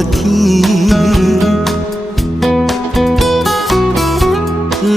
어디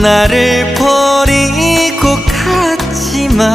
나를 버리고 갔지만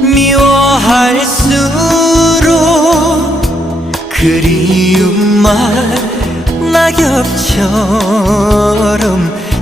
미워할수록 그리움만 낙엽처럼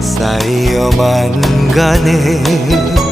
쌓여만 가네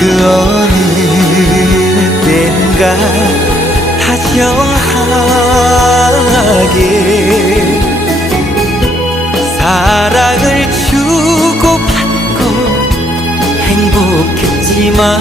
그 어느 때인가? 다정하게. 사랑을 주고받고 행복했지만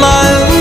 마음